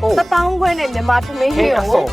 ဟုတ်တတောင်းခွဲနဲ့မြန်မာသမင်းဟဟင်းင်းအကိုစုံ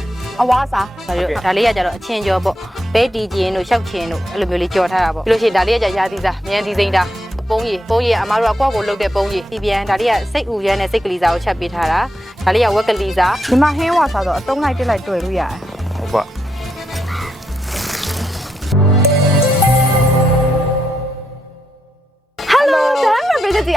အဝါစားဒါလေးဒါလေးကကြတော့အချင်းကျော်ပေါ့ဘဲတီကျင်တို့ရှောက်ချင်တို့အဲ့လိုမျိုးလေးကြော်ထားတာပေါ့ပြီးလို့ရှိရင်ဒါလေးကကြရာသီစားမြန်သီစိမ့်တာပုံးရီပုံးရီကအမားတို့ကကွက်ကိုလုတ်တဲ့ပုံးရီစီပြန်ဒါလေးကစိတ်ဥရမ်းနဲ့စိတ်ကလေးစားကိုချက်ပေးထားတာဒါလေးကဝက်ကလေးစားမြန်မာဟင်းဝါစားတော့အတုံးလိုက်တက်လိုက်တွေ့လို့ရတယ်ဟုတ်ပါ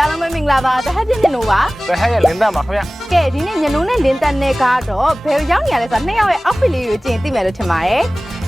အားလုံးပဲမင်္ဂလာပါဒါဟပြည့်နေလို့ပါဘယ်ဟဲ့ရလင်းသားမှာခင်ဗျကဲဒီနေ့ညနိုးနဲ့လင်းတက်နဲ့ကတော့ဘယ်ရောက်နေရလဲဆိုတော့နှစ်ယောက်ရဲ့ outfit လေးကိုကြည့်ရင်သိမယ်လို့ထင်ပါတယ်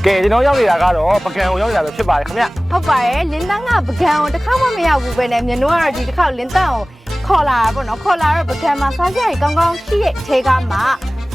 ကဲကျွန်တော်ရောက်နေတာကတော့ပကံကိုရောက်နေတာပဲဖြစ်ပါတယ်ခင်ဗျဟုတ်ပါတယ်လင်းတန်းကပကံကိုတစ်ခါမှမရောက်ဘူးပဲနဲ့ညနိုးကတော့ဒီတစ်ခါလင်းတန်းကိုခေါ်လာတာပေါ့နော်ခေါ်လာတော့ပကံမှာစားစရာကြီးကောင်းကောင်းရှိတဲ့ထဲကမှ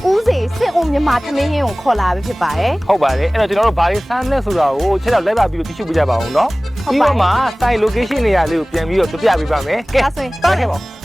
ဦးစီစစ်အုံမြန်မာသမင်းဟင်းကိုခေါ်လာပဲဖြစ်ပါတယ်ဟုတ်ပါတယ်အဲ့တော့ကျွန်တော်တို့ဘာတွေစမ်းလဲဆိုတာကိုချက်တော့လိုက်ပါပြီးတော့ကြည့်ရှုပြကြပါအောင်နော်ဟုတ် ပြီးပါတော့မှ site location နေရာလေးကိုပြန်ပြီးတော့ပြပြပေးပါမယ်ကဲဒါဆိုရင်တောတော့က်ခဲ့ပါဦး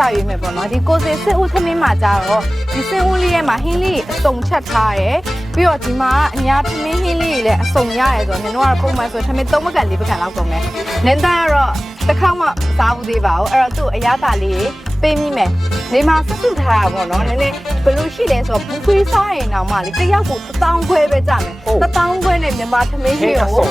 စရွေးမယ်ပေါ့နော်ဒီကိုစေစစ်ဦးသမင်းမှာကြတော့ဒီစစ်ဦးလေးရဲ့မှာဟင်းလေးအစုံချက်ထားတယ်ပြီးတော့ဒီမှာအများသမင်းဟင်းလေးတွေလည်းအစုံရတယ်ဆိုတော့မြို့နိုးကတော့ပုံမှန်ဆိုသမင်း၃ပကံ၄ပကံလောက်ကုန်တယ်နင်းသားကတော့တစ်ခေါက်မှစားဘူးသေးပါဘူးအဲ့တော့သူ့အရသာလေးပေးမိမယ်ဒီမှာဆက်စုထားတာပေါ့နော်နည်းနည်းဘယ်လိုရှိလဲဆိုတော့ဘူးခွေးစားရင်တော့မှလေတစ်ယောက်ကို1000ခွဲပဲကြမယ်1000ခွဲနဲ့မြန်မာသမင်းဟင်းကို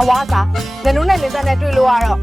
အဝါစားမြို့နိုးနဲ့လင်းသားနဲ့တွေ့လို့ကတော့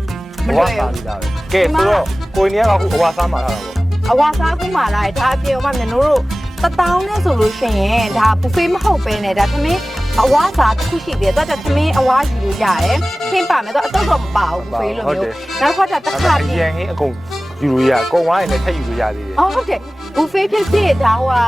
မဝါတွေ့စာဘူးလေးတာပဲ ကဲဆိုတော့ကိုင်းနေကအခုအဝါစားမှာထားတာပေါ့အဝါစားခုမှလာတယ်ဒါအပြင်ကမှမျိုးတို့တတောင်းနဲ့ဆိုလို့ရှိရင်ဒါဘူဖေးမဟုတ်ပဲနဲ့ဒါသမင်းအဝါစားတစ်ခုရှိသေးတယ်တော့သမင်းအဝါယူလို့ရတယ်ခင်းပါမယ်တော့အတော့တော့မပါဘူးဘူဖေးလိုမျိုးနောက်တစ်ခါကျတစ်ခါအပြရင်င်းဟင်းအကုန်ယူလို့ရကုံဝိုင်းနဲ့ထက်ယူလို့ရသေးတယ်အော်ဟုတ်တယ်ဘူဖေးဖြစ်ဖြစ်ဒါဟိုဟာ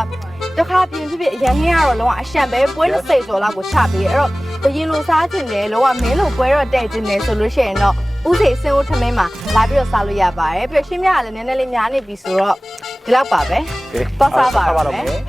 တစ်ခါပြင်းဖြစ်ဖြစ်အရင်ဟင်းကတော့လုံးဝအရှံပဲပွဲ20ကျော်လောက်ကိုချပေးအဲ့တော့ဘရင်လိုစားခြင်းတယ်လုံးဝမင်းလိုပွဲတော့တဲ့ခြင်းတယ်ဆိုလို့ရှိရင်တော့ ဥစိစင်ဦးထမင်းမှာလာပြီးတော့စားလို့ရပါတယ်ပြီးတော့ရှင်းပြရလည်းနည်းနည်းလေးများနေပြီဆိုတော့ဒီလောက်ပါပဲကဲသွားစားပါတော့မယ်မယ်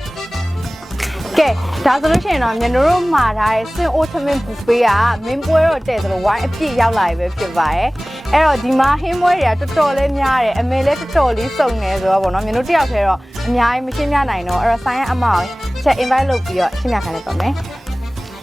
ကဲဒါဆိုလို့ရှိရင်တော့မြန်တို့တို့မှာထားတဲ့စင်အိုထမင်းဘူဖေးကမင်းပွဲတော့တဲ့သလိုဝိုင်းအပြည့်ရောက်လာပြီပဲဖြစ်ပါတယ်အဲ့တော့ဒီမှာဟင်းပွဲတွေကတော်တော်လေးများတယ်အမေလည်းတော်တော်လေးစုံနေဆိုတော့ဗောနော်မြန်တို့တယောက်တည်းတော့အများကြီးမရှင်းပြနိုင်တော့အဲ့တော့ဆိုင်ရအမောင်ချက် invite လုပ်ပြီးတော့ရှင်းပြခိုင်းလိုက်ပါမယ်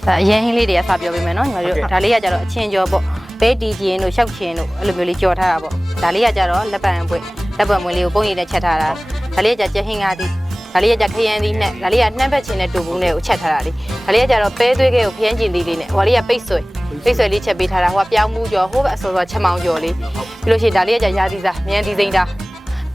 ဒါအရင်ဟင်းလေးတွေကစပြောပေးမယ်နော်ညီမတို့ဒါလေးကကြတော့အချင်းကျော်ပေါ့ ဘဲတီကျင်တို့ရှောက်ချင်တို့အဲ့လိုမျိုးလေးကြော်ထားတာပေါ့ဒါလေးကကြတော့လက်ပံပွင့်လက်ပံပွင့်လေးကိုပုံရည်နဲ့ချက်ထားတာဒါလေးကကြကြက်ဟင်းကားသည်ဒါလေးကကြခရမ်းသီးနဲ့ဒါလေးကနှမ်းဘက်ချင်တဲ့တူဘူးနဲ့ကိုချက်ထားတာလေဒါလေးကကြတော့ပဲသွေးခဲကိုဖျန်းကျင်သီးလေးနဲ့ဟိုလေးကပိတ်ဆွဲပိတ်ဆွဲလေးချက်ပေးထားတာဟိုကပြောင်းမှုကျော်ဟိုဘက်အစောစောချက်မောင်းကျော်လေးပြီးလို့ရှိရင်ဒါလေးကကြရာသီစားမြန်သီစိမ့်တာ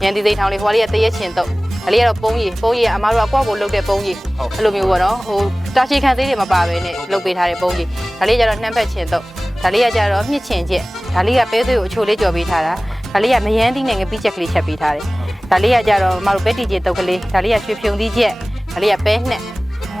မြန်သီစိမ့်ထောင်းလေးဟိုလေးကတရက်ချင်တော့ဒါလေးကတော့ပုံရည်ပုံရည်ကအမားတို့ကကွက်ကိုလုတ်တဲ့ပုံရည်အဲ့လိုမျိုးပေါ့နော်ဟိုတာချီခံသေးတွေမပါဘဲနဲ့လုတ်ပေးထားတဲ့ပုံရည်ဒါလေးကကြတော့နှမ်းဘက်ချင်တော့ ဒါလေးကကြတော့မြင့်ချင်ချက်ဒါလေးကပဲသွေးကိုအချိုလေးကြော်ပေးထားတာဒါလေးကမယန်းသီးနဲ့ငပိချက်ကလေးချက်ပေးထားတယ်ဒါလေးကကြတော့မတို့ပဲတီကျတုတ်ကလေးဒါလေးကရွှေဖြုံသီးချက်ဒါလေးကပဲနှက်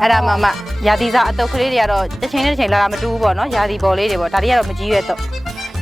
အဲ့ဒါမှမှရာသီစားအတုတ်ကလေးတွေကတော့တစ်ချိန်နဲ့တစ်ချိန်လာတာမတူဘူးပေါ့နော်ရာသီပေါ်လေးတွေပေါ့ဒါလေးကတော့မကြီးရွက်တော့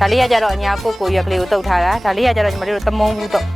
ဒါလေးကကြတော့အညာကိုကိုရွက်ကလေးကိုတုတ်ထားတာဒါလေးကကြတော့ညီမတို့သမုံဘူးတော့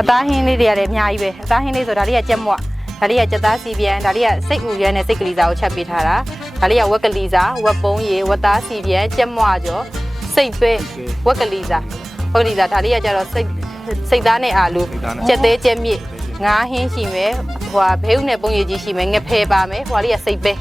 အသားဟင်းလေးတွေကလည်းအများကြီးပဲအသားဟင်းလေးဆိုဒါလေးကကြက်မွဒါလေးကကြက်သားစီပြန်ဒါလေးကစိတ်ဥရမ်းနဲ့စိတ်ကလေးစားကိုချက်ပေးထားတာ ဒါလေးကဝက်ကလေးစားဝက်ပုံးရေဝက်သားစီပြန်ကြက်မွကျော်စိတ်ပဲဝက်ကလေးစားဝက်ကလေးစားဒါလေးကကြတော့စိတ်စိတ်သားနဲ့အာလူကြက်သေးကြက်မြစ်ငါးဟင်းရှိမယ်ဟိုဟာဘဲဥနဲ့ပုံးရည်ကြီးရှိမယ်ငဖယ်ပါမယ်ဟိုဟာလေးကစိတ်ပဲ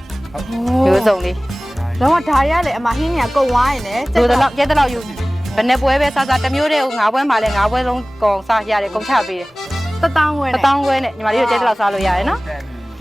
မျိုးစုံလေးလုံးဝဒါရရလေအမဟင်းညာကုံဝိုင်းနေတို့တော့ကျက်တော့ယူဘယ်နဲ့ပွဲပဲစားစားတစ်မျိုးတည်းငါးပွဲမှာလဲငါးပွဲလုံးကုန်စားရတယ်ကုန်ချပေးတယ်တတောင်းခွဲတနဲ့တောင်းခွဲနဲ့ညီမလေးတို့ကျက်တော့စားလို့ရတယ်နော်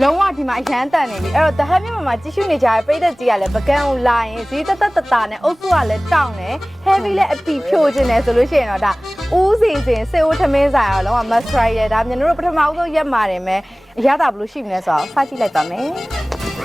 လုံးဝဒီမှာအရန်တန်နေပြီအဲ့တော့တဟတ်မြင့်မှာကြည့်ရှုနေကြတဲ့ပိတ်သက်ကြီးကလည်းပကံကိုလာရင်ဈေးတသက်တတာနဲ့အုပ်စုကလည်းတောင်းတယ် heavy လည်းအပီဖြိုခြင်းတယ်ဆိုလို့ရှိရင်တော့ဒါဦးစီစဉ်စေဦးထမင်းဆိုင်အောင်လုံးဝ must try ရဒါမြန်တို့ပထမအဆုံးရက်မှာတယ်မယ်အရသာဘယ်လိုရှိမလဲဆိုတော့စကြည့်လိုက်ပါမယ်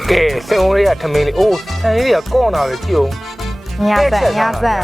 ကဲစင်ုံလေးကထမင်းလေးအိုးဆန်လေးတွေကကော့နာပဲကြည့်အောင်ညာဆန်ညာဆန်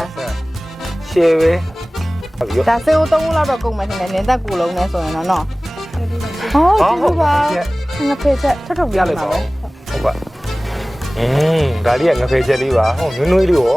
ရှယ်ပဲဟုတ်ပြီဒါစေဦးသုံးခုလောက်တော့ကုန်မယ်ထင်တယ်နင်းသက်ကူလုံးနဲ့ဆိုရင်တော့နော်ဟုတ်ဒီလိုပါ ငါဖေးချက်ထထရပြလိုက်မှာပါပဲဟုတ်ပါอืมဒါလေးကငဖယ်ချက်လေးပါဟိုနွေးနွေးလေးရော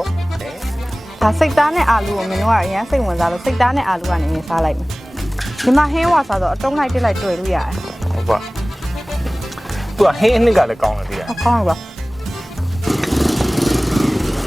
ဒါစိတ်သားနဲ့အာလူကိုမင်းတို့ကအရန်စိတ်ဝင်စားလို့စိတ်သားနဲ့အာလူကနေမြင်စားလိုက်မယ်ဒီမှာဟင်းဝါစားတော့အတုံးလိုက်တက်လိုက်တွေ့လို့ရတယ်ဟုတ်ပါသူကဟင်းအနှစ်ကလည်းကောင်းတယ်ဒီကအကောင်းပါ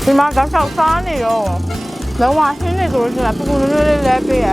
ဒီမှာကောက်ချောက်စားနေတော့လုံးဝဟင်းနေဆိုလို့ရှိရင်ပူပူနွေးနွေးလေးလဲပေးရ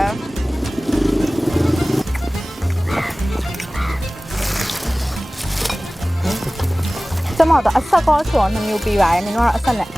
ကျမတို့အဆက်ကောချော်နှမျိုးပေးပါရယ်မင်းတို့ကအဆက်နဲ့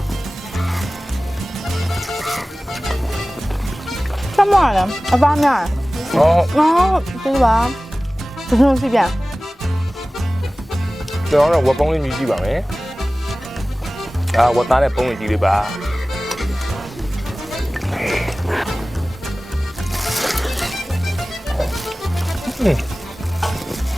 ကျမလည်းအပန်းများဟောနော်ဒီပါဘယ်လိုစီပြန်ကျွန်တော်တို့ဝက်ပုံးလေးမြည်ကြည့်ပါမယ်အာဝက်သားနဲ့ပုံးလေးကြည့်လေးပါ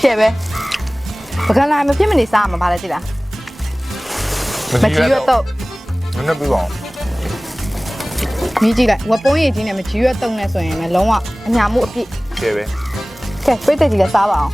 ရှယ်ပဲပကံလာမဖြစ်မနေစားမှာဗါလဲကြည့်လား မကြီးရွက်တော့နည်းနည်းပြပါအောင်မြည်ကြည့်လိုက်ဝက်ပုံးရည်ကြီးနဲ့မကြီးရွက်တုံးနေဆိုရင်လည်းလုံးဝအညာမှုအပြည့်ကဲပဲကဲပိတ်တဲ့ကြီးလည်းစားပါအောင်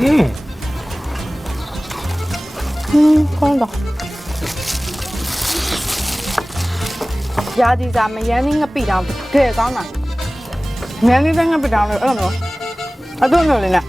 อืมဟင်းကောင်းတော့ရာဒီစားမယန်းင်းငပိတောင်တကယ်ကောင်းတာမယန်းင်းပဲငပိတောင်လို့အဲ့လိုမျိုးအဲ့လိုမျိုးလေးနဲ့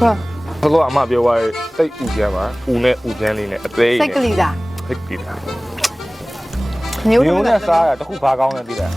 ဟာဘလို့အမပြောသွားတဲ့ စိတ်ဥချမ်းပါဥနဲ့ဥချမ်းလေးနဲ့အသေးစိတ်ကလေးစားစိတ်ကလေးတာမျိုးမျိုးနဲ့စားတာတခုဘာကောင်းလဲသိလား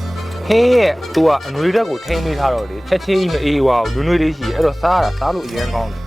ဟင်းရဲ့သူကအနွေဓာတ်ကိုထိန်းပေးထားတော့လေချက်ချင်းကြီးမအေးဝါဘူးနွေ့နွေ့လေးရှိရဲ့အဲ့တော့စားတာစားလို့အရင်ကောင်းတယ်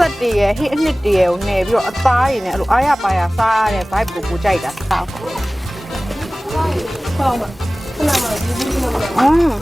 ဘတ်တည်းရဲ့ဟိအနှစ်တည်းရဲ့ကိုနေပြီးတော့အသားရည်နဲ့အဲ့လိုအားရပါရစားရတဲ့ vibe ကိုကိုကြိုက်တာစားအမ်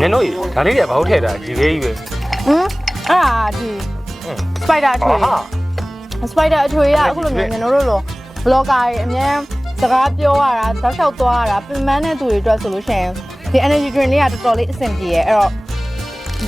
နင်တို့ရေဒါလေးတွေကဘာလို့ထည့်တာဒီလေးကြီးပဲဟမ်အဲ့ဒါဒီဟွန်း spider အထွေ ဟာ spider အထွေရအခုလိုမျိုးကျွန်တော်တို့လို blogger တွေအများစကားပြောရတာတောက်လျှောက်သွားရတာပြင်ပန်းတဲ့သူတွေအတွက်ဆိုလို့ရှိရင်ဒီ energy drink လေးကတော်တော်လေးအဆင်ပြေရဲ့အဲ့တော့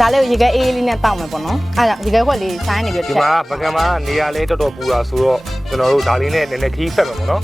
ဒါလေးကိုရေခဲအေးလေးနဲ့တောက်မယ်ပေါ့နော်အဲ့ဒါရေခဲခွက်လေးဆိုင်းနေပြီးဒီတော့မှာပကံမှာနေရာလေးတော်တော်ပူတာဆိုတော့ကျွန်တော်တို့ဒါလေးနဲ့နည်းနည်းခီးဆက်မယ်ပေါ့နော်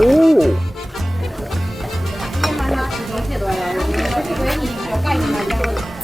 အိုး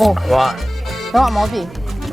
အိုးဝါတော့အမောပြီ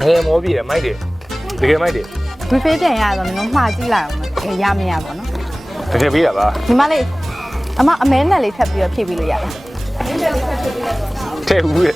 ငယ်မောပြီတယ်မိုက်တယ်တကယ်မိုက်တယ်ဝီဖေးပြန်ရတော့ကျွန်တော်မှားကြည့်လိုက်အောင်မယ်ရမရပေါ့နော်တကယ်ပေးတာပါဒီမလေးအမအမဲနဲ့လေးထပ်ပြီးတော့ဖြည့်ပြီးလို့ရတယ်ထဲဦးရဲ့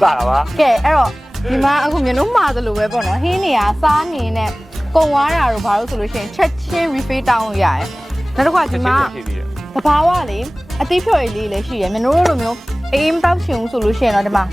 စားတာပါကဲအဲ့တော့ဒီမှာအခုမျိုးလုံးမှာသလိုပဲပေါ့နော်ဟင်းနေရစားနေနဲ့ကုံသွားတာတို့ဘာလို့ဆိုလို့ရှိရင်ချက်ချင်း refill တောင်းလို့ရတယ်နောက်တစ်ခါဒီမှာဖြည့်ပြီးတယ်တဘာဝလေအသေးဖြော်ရည်လေးလည်းရှိရယ်မင်းတို့လိုမျိုး အေးမတောက်ရှင်ဘူးဆိုလို့ရှိရင်တော့ဒီမှာ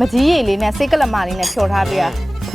မကြီးရည်လေးနဲ့စိတ်ကလမလေးနဲ့ဖြော်ထားပြရ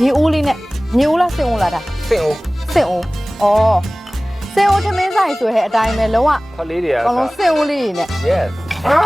မြေအိုးလေးနဲ့မြေအိုးလားစင်အိုးလားဒါစင်ဦးစင်အိုးဩစင်အိုးထမင်းဆိုင်ဆိုတဲ့အတိုင်းပဲလုံးဝခွက်လေးတွေကအကုန်လုံးစင်အိုးလေးတွေနဲ့ yes အာ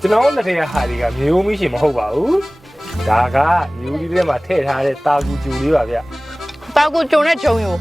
ကျွန်တော်လက်ထက်ကဟာတွေကမျိုးမရှိမဟုတ်ပါဘူးဒါကယူဒီထဲမှာထည့်ထားတဲ့တာကူကျူလေးပါဗျတောက်ကိုကြုံနဲ့ဂျုံယူ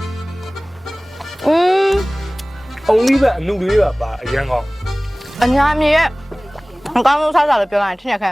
อืมအုံလေးပဲအနုလေးပါပါအရန်ကောင်းအညာမြေရဲ့ အကောင်းဆုံးစားစားလို့ပြောလိုက်ရင်ထင်ရခဲ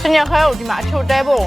ထင်ရခဲကိုဒီမှာအချိုတဲဖို့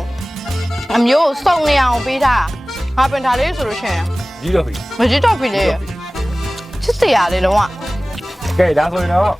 အမျိုးကိုစုံနေအောင်ပေးတာငါပင်ဒါလေးဆိုလို့ရှိရင်ကြီးတော့ပြီမကြည့်တော့ပြီလေချစ်စရာလေးလုံးဝကဲဒါဆိုရင်တော့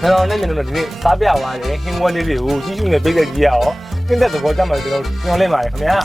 ကျွန်တော်နဲ့ကျွန်တော်ဒီနေ့စားပြသွားတယ်ဟင်းဝဲလေးတွေကိုကြီးစုနဲ့ပိတ်သက်ကြီးရအောင်တင်းသက်သဘောကျမှကျွန်တော်ညွှန်လဲပါတယ်ခင်ဗျာ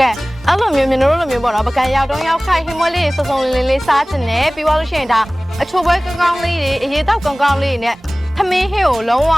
ကဲအဲ့လိုမျိုးမျိုးတို့လိုမျိုးပေါ့နော်ပကံရောက်တော့ရောက်ခိုက်ဟင်းမွက်လေးစုံစုံလင်းလင်းလေးစားချင်တယ်ပြီးသွားလို့ရှိရင်ဒါအချိုပွဲကောင်းကောင်းလေးတွေအရေးတောက်ကောင်းကောင်းလေးတွေနဲ့ သမင်းဟင်းကိုလုံးဝ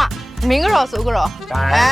မင်းကြော်ဆိုကြောအာ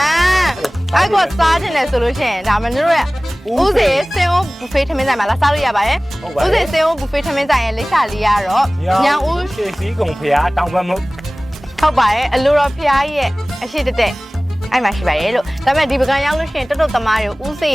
အဲ့ကွာစားချင်တယ်ဆိုလို့ရှိရင်ဒါမင်းတို့ရဲ့ဦးစေစင်ဦးဘူဖေးထမင်းဆိုင်မှာလာစားလို့ရပါတယ်ဦးစေစင်ဦးဘူဖေးထမင်းဆိုင်ရဲ့လိပ်စာလေးကတော့ညောင်ဦးရှေစီကုံဖျားတောင်ပန်းမုတ်ဟုတ်ပါတယ်အလိုတော်ဖျားရဲ့အရှိတက်တက်အဲ့မှာရှိပါရဲ့လို့ဒါပေမဲ့ဒီပကံရောက်လို့ရှိရင်တွတ်တွတ်သမားတွေဦးစေ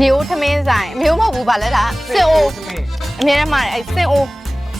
မျိုးထမင်းဆိုင်မျိုးမဟုတ်ဘူးဗာလဲဒါစင်ဦးအမြဲတမ်းမှအဲ့စင်အိုး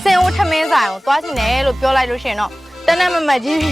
စင်အိုးထမင်းဆိုင်ကိုသွားချင်တယ်လို့ပြောလိုက်လို့ရှိရင်တော့ တန်းတန်းမမတ်ကြီး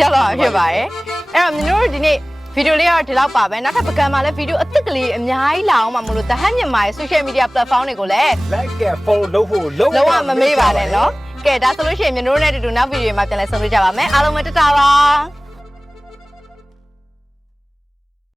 ရောက်လာဖြစ်ပါတယ်အဲ့တော့မင်းတို့ဒီနေ့ဗီဒီယိုလေးတော့ဒီလောက်ပါပဲနောက်ထပ်ပကံမှာလည်းဗီဒီယိုအသစ်ကလေးအများကြီးလာအောင်ပါမလို့တဟတ်မြန်မာရဲ့ social media platform တွေကိုလည်း like and follow လုပ်ဖို့လုံးလုံးဝမမေ့ပါနဲ့နော်ကဲဒါဆိုလို့ရှိရင်မင်းတို့နဲ့အတူတူနောက်ဗီဒီယိုမှာပြန်လည်ဆုံတွေ့ကြပါမယ်အားလုံးပဲတတပါ